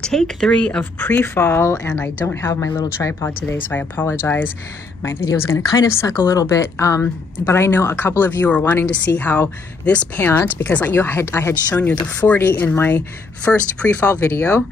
take three of pre-fall and I don't have my little tripod today so I apologize. My video is going to kind of suck a little bit um, but I know a couple of you are wanting to see how this pant because you had I had shown you the 40 in my first pre-fall video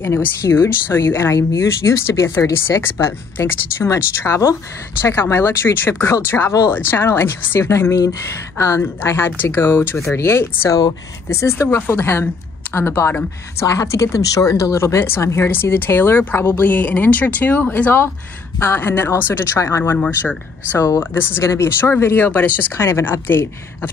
and it was huge so you and I used, used to be a 36 but thanks to too much travel check out my luxury trip girl travel channel and you'll see what I mean. Um, I had to go to a 38 so this is the ruffled hem on the bottom. So I have to get them shortened a little bit. So I'm here to see the tailor, probably an inch or two is all. Uh, and then also to try on one more shirt. So this is gonna be a short video, but it's just kind of an update of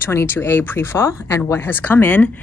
22A pre-fall and what has come in.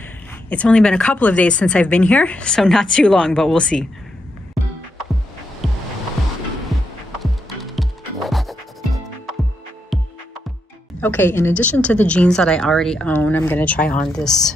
It's only been a couple of days since I've been here, so not too long, but we'll see. Okay, in addition to the jeans that I already own, I'm gonna try on this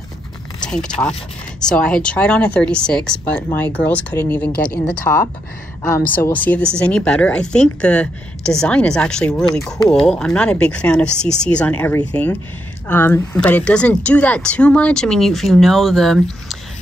tank top. So I had tried on a 36, but my girls couldn't even get in the top. Um, so we'll see if this is any better. I think the design is actually really cool. I'm not a big fan of CCs on everything, um, but it doesn't do that too much. I mean, if you know the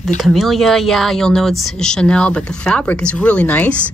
the camellia, yeah, you'll know it's Chanel, but the fabric is really nice.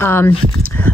Um,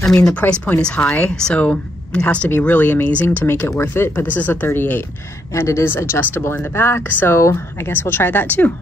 I mean, the price point is high, so it has to be really amazing to make it worth it, but this is a 38 and it is adjustable in the back. So I guess we'll try that too.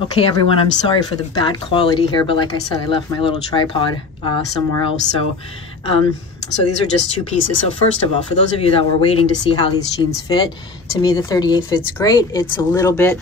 Okay, everyone, I'm sorry for the bad quality here, but like I said, I left my little tripod uh, somewhere else. So, um, so these are just two pieces. So first of all, for those of you that were waiting to see how these jeans fit, to me, the 38 fits great. It's a little bit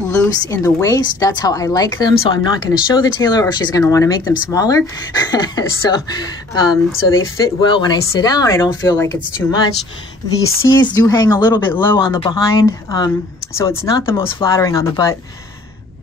loose in the waist. That's how I like them. So I'm not going to show the tailor or she's going to want to make them smaller. so, um, so they fit well when I sit down. I don't feel like it's too much. The C's do hang a little bit low on the behind. Um, so it's not the most flattering on the butt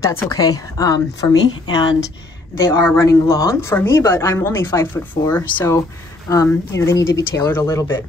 that's okay um, for me. And they are running long for me, but I'm only five foot four. So, um, you know, they need to be tailored a little bit.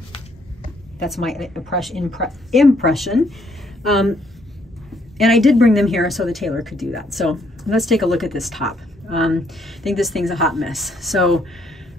That's my impression. impression. Um, and I did bring them here so the tailor could do that. So let's take a look at this top. Um, I think this thing's a hot mess. So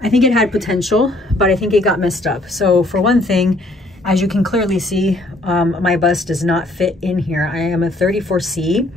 I think it had potential, but I think it got messed up. So for one thing, as you can clearly see, um, my bust does not fit in here. I am a 34C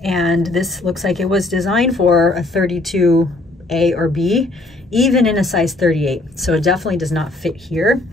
and this looks like it was designed for a 32A or B, even in a size 38. So it definitely does not fit here.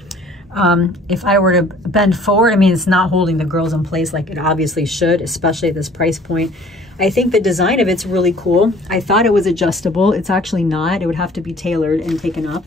Um, if I were to bend forward, I mean, it's not holding the girls in place like it obviously should, especially at this price point. I think the design of it's really cool. I thought it was adjustable. It's actually not. It would have to be tailored and taken up.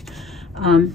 Um,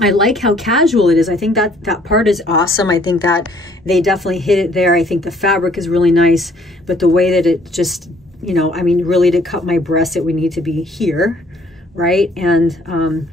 I like how casual it is. I think that that part is awesome. I think that they definitely hit it there. I think the fabric is really nice, but the way that it just, you know, I mean, really to cut my breast, it would need to be here, right? And um,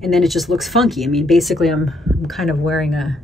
and then it just looks funky. I mean, basically, I'm I'm kind of wearing a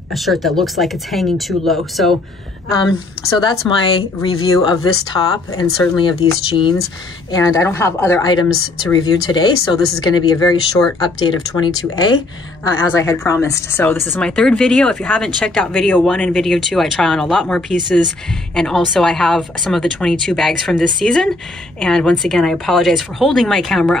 a shirt that looks like it's hanging too low. So um, so that's my review of this top and certainly of these jeans. And I don't have other items to review today. So this is gonna be a very short update of 22A uh, as I had promised. So this is my third video. If you haven't checked out video one and video two, I try on a lot more pieces. And also I have some of the 22 bags from this season. And once again, I apologize for holding my camera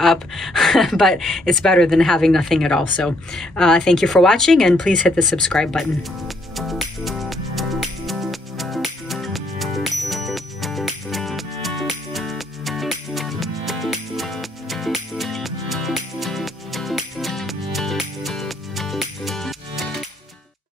up, but it's better than having nothing at all. So uh, thank you for watching and please hit the subscribe button.